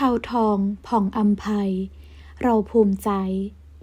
ทาทองผ่องอัมภัย เราภูมิใจ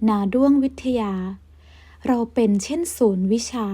นาด้วงวิทยา เราเป็นเช่นศูนย์วิชา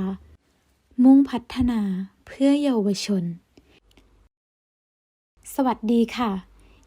มุ่งพัฒนาเพื่อเยาวชน สวัสดีค่ะ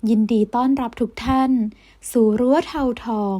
ยินดีต้อนรับทุกท่าน สู่รั้วเทาทอง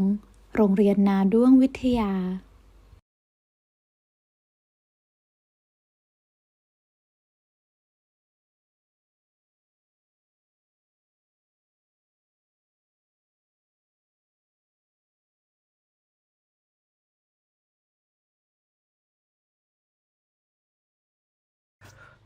โรงเรียนนาด้วงวิทยา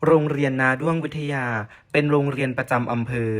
โรงเรียนนาด้วงวิทยา เป็นโรงเรียนประจำอำเภอ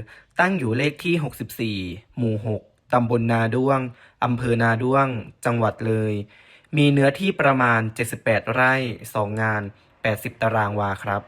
ตั้งอยู่เลขที่ 64 หมู่ 6 ตำบลนาด้วง อำเภอนาด้วง จังหวัดเลย มีเนื้อที่ประมาณ 78 ไร่ 2 งาน 80 ตารางวาครับ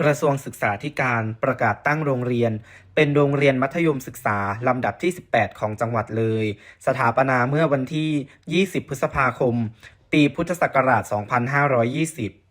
กระทรวงศึกษาธิการประกาศตั้งโรงเรียน เป็นโรงเรียนมัธยมศึกษา ลำดับที่ 18 ของจังหวัดเลย สถาปนาเมื่อวันที่ 20 พฤษภาคม ปีพุทธศักราช 2520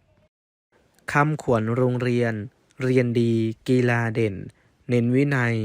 คำขวัญโรงเรียน เรียนดี กีฬาเด่น เน้นวินัย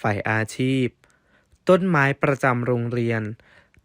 ฝ่ายอาชีพ ต้นไม้ประจำโรงเรียน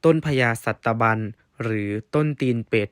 ต้นพญาสัตบัน หรือต้นตีนเป็ด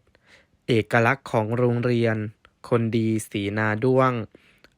เอกลักษณ์ของโรงเรียน คนดีสีนาด้วง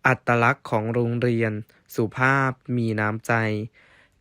อัตลักษณ์ของโรงเรียน สุภาพมีน้ำใจ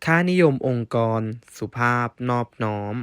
ค่านิยมองค์กร สุภาพนอบน้อม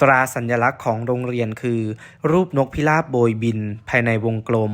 ตราสัญลักษณ์ของโรงเรียนคือ รูปนกพิราบโบยบินภายในวงกลม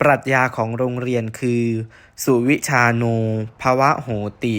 ปรัชญาของโรงเรียนคือ สุวิชาโนภวะโหติ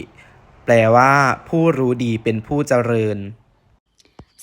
แปลว่าผู้รู้ดีเป็นผู้เจริญ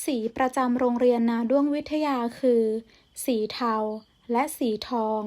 สีประจำโรงเรียนนาด้วงวิทยาคือ สีเทา และสีทอง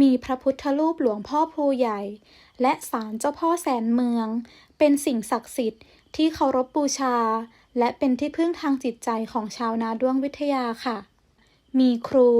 มีพระพุทธรูปหลวงพ่อภูใหญ่ และศาลเจ้าพ่อแสนเมือง เป็นสิ่งศักดิ์สิทธิ์ที่เคารพบูชา และเป็นที่พึ่งทางจิตใจของชาวนาด้วงวิทยาค่ะ มีครู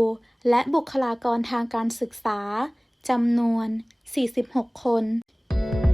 และบุคลากรทางการศึกษาจำนวน 46 คน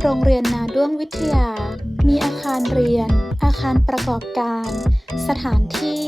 โรงเรียนนาด้วงวิทยา มีอาคารเรียน อาคารประกอบการ สถานที่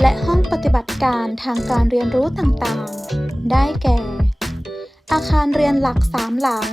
และห้องปฏิบัติการทางการเรียนรู้ต่างๆ ได้แก่ อาคารเรียนหลักสามหลัง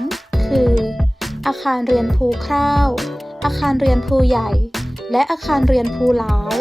คือ อาคารเรียนภูคร่าว อาคารเรียนภูใหญ่ และอาคารเรียนภูหลาว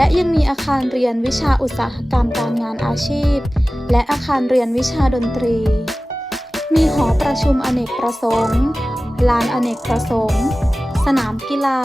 และยังมีอาคารเรียนวิชาอุตสาหกรรมการงานอาชีพ และอาคารเรียนวิชาดนตรี มีหอประชุมอเนกประสงค์ลานอเนกประสงค์ สนามกีฬา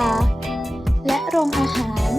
และโรงอาหาร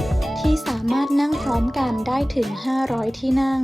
ที่สามารถนั่งพร้อมกันได้ถึง 500 ที่นั่ง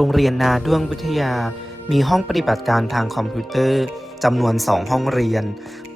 โรงเรียนนาด้วงวิทยา มีห้องปฏิบัติการทางคอมพิวเตอร์จำนวน 2 ห้องเรียน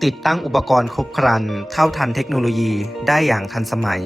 ติดตั้งอุปกรณ์ครบครัน เท่าทันเทคโนโลยีได้อย่างทันสมัย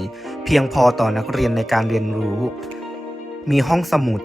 เพียงพอต่อนักเรียนในการเรียนรู้ มีห้องสมุด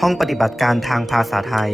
ห้องปฏิบัติการทางภาษาไทย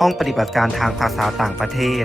ห้องปฏิบัติการทางภาษาต่างประเทศ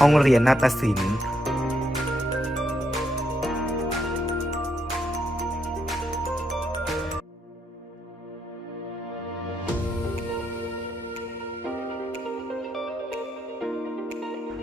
ห้องเรียนนาฏศิลป์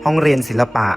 ห้องเรียนศิลปะ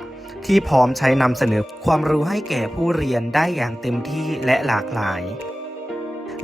ที่พร้อมใช้นำเสนอความรู้ให้แก่ผู้เรียนได้อย่างเต็มที่และหลากหลาย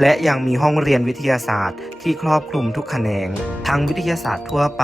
และยังมีห้องเรียนวิทยาศาสตร์ที่ครอบคลุมทุกแขนง ทั้งวิทยาศาสตร์ทั่วไป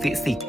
ฟิสิกส์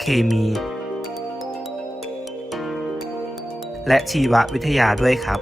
เคมี และชีววิทยาด้วยครับ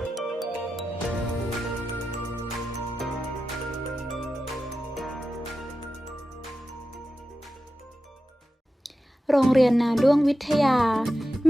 รงเรียนนาด้วงวิทยา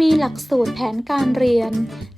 มีหลักสูตรแผนการเรียน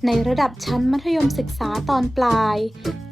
ในระดับชั้นมัธยมศึกษาตอนปลาย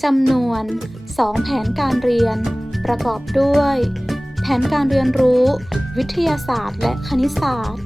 จำนวน 2 แผนการเรียน ประกอบด้วย แผนการเรียนรู้ วิทยาศาสตร์ และคณิตศาสตร์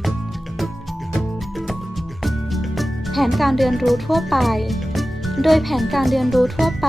แผนการเรียนรู้ทั่วไป โดยแผนการเรียนรู้ทั่วไป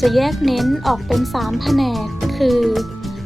จะแยกเน้นออกเป็น 3 แผนก คือ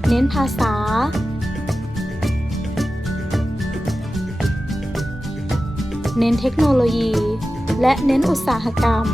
เน้นภาษา เน้นเทคโนโลยี และเน้นอุตสาหกรรม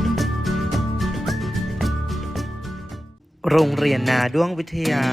โรงเรียนนาด้วงวิทยา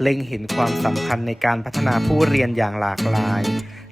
เล็งเห็นความสำคัญในการพัฒนาผู้เรียนอย่างหลากหลาย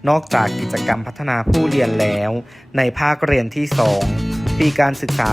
นอกจากกิจกรรมพัฒนาผู้เรียนแล้ว ในภาคเรียนที่ 2 ปีการศึกษา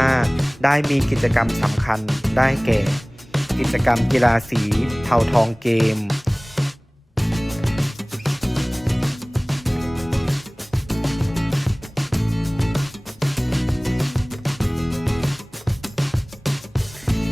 2565 ได้มีกิจกรรมสำคัญได้แก่ กิจกรรมกีฬาสีเทาทองเกม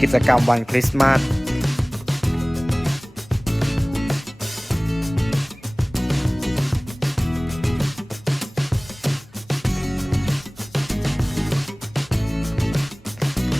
กิจกรรมวันคริสต์มาส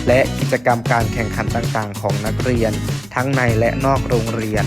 และกิจกรรมการแข่งขันต่างๆ ของนักเรียน ทั้งในและนอกโรงเรียน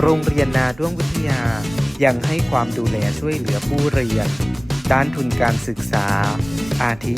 โรงเรียนนาด้วงวิทยายังให้ความดูแลช่วยเหลือผู้เรียน ด้านทุนการศึกษา อาทิ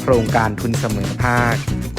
โครงการทุนเสมอภาค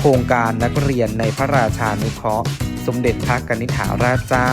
ครงการนักเรียนในพระราชานุเคราะห์ สมเด็จพระกนิษฐาราชเจ้า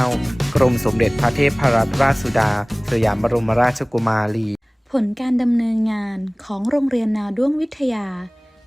กรมสมเด็จพระเทพรัตนราชสุดา สยามบรมราชกุมารี ผลการดำเนินงานของโรงเรียนนาด้วงวิทยา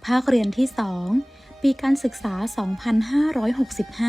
ภาคเรียนที่ 2 ปีการศึกษา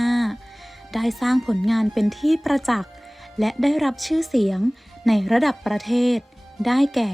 2565 ได้สร้างผลงานเป็นที่ประจักษ์ และได้รับชื่อเสียงในระดับประเทศ ได้แก่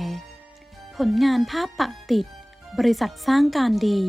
ผลงานภาพปะติด บริษัทสร้างการดี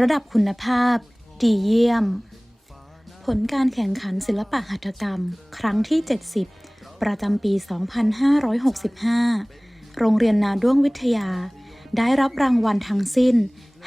ระดับคุณภาพ ดีเยี่ยม ผลการแข่งขันศิลปะหัตถกรรม ครั้งที่ 70 ประจำปี 2565 โรงเรียนนาด้วงวิทยา ได้รับรางวัลทั้งสิ้น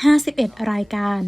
51 รายการ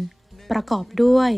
ประกอบด้วย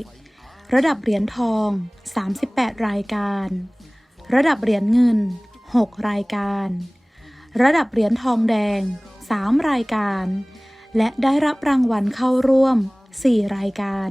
ระดับเหรียญทอง 38 รายการ ระดับเหรียญเงิน 6 รายการ ระดับเหรียญทองแดง 3 รายการ และได้รับรางวัลเข้าร่วม 4 รายการ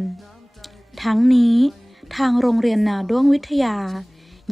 ทั้งนี้ทางโรงเรียนนาด้วงวิทยา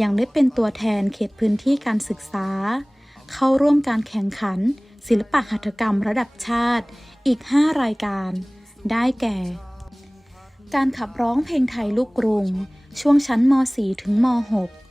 ยังได้เป็นตัวแทนเขตพื้นที่การศึกษา เข้าร่วมการแข่งขัน ศิลปะหัตถกรรมระดับชาติอีก 5 รายการ ได้แก่ การขับร้องเพลงไทยลูกกรุง ช่วงชั้นม .4 ถึงม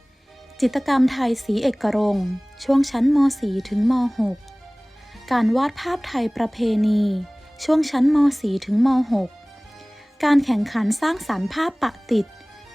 .6 จิตรกรรมไทยสีเอกรงช่วงชั้นม .4 ถึงม .6 การวาดภาพไทยประเพณี ช่วงชั้นม .4 ถึงม .6 การแข่งขันสร้างสรรค์ภาพปะติด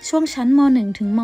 ช่วงชั้นม .1 ถึงม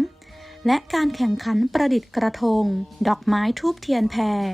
.3 และการแข่งขันประดิษฐ์กระทง ดอกไม้ทูบเทียนแพร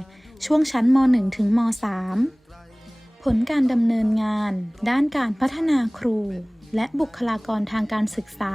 ช่วงชั้นม .1 ถึงม .3 ผลการดำเนินงาน ด้านการพัฒนาครู และบุคลากรทางการศึกษา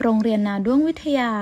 โรงเรียนนาด้วงวิทยา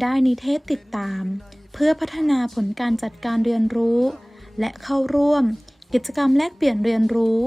ได้นิเทศติดตาม เพื่อพัฒนาผลการจัดการเรียนรู้ และเข้าร่วม กิจกรรมแลกเปลี่ยนเรียนรู้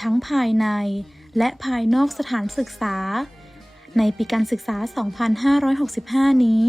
ทั้งภายใน และภายนอกสถานศึกษา ในปีการศึกษา 2565 นี้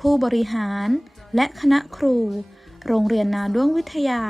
ผู้บริหารและคณะครู โรงเรียนนาด้วงวิทยา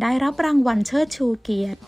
ได้รับรางวัลเชิดชูเกียรติ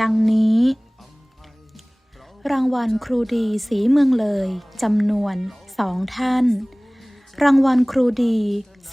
ดังนี้ รางวัลครูดีสีเมืองเลยจำนวน2ท่าน รางวัลครูดี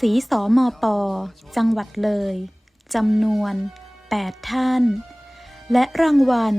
สีสอมอปอจังหวัดเลยจำนวน 8 ท่าน และรางวัล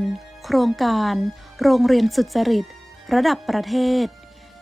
ครงการ โรงเรียนสุจริต ระดับประเทศ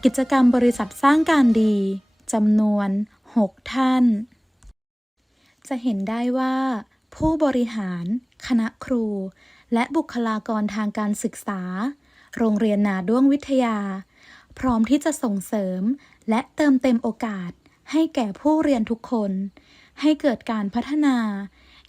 กิจกรรมบริษัทสร้างการดีจำนวน 6 ท่าน จะเห็นได้ว่า ผู้บริหาร คณะครู และบุคลากรทางการศึกษา โรงเรียนนาด้วงวิทยา พร้อมที่จะส่งเสริม และเติมเต็มโอกาส ให้แก่ผู้เรียนทุกคน ให้เกิดการพัฒนา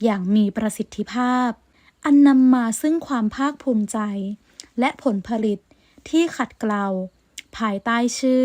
อย่างมีประสิทธิภาพ อันนำมาซึ่งความภาคภูมิใจ และผลผลิตที่ขัดเกลา ภายใต้ชื่อ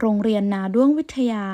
โรงเรียนนาด้วงวิทยา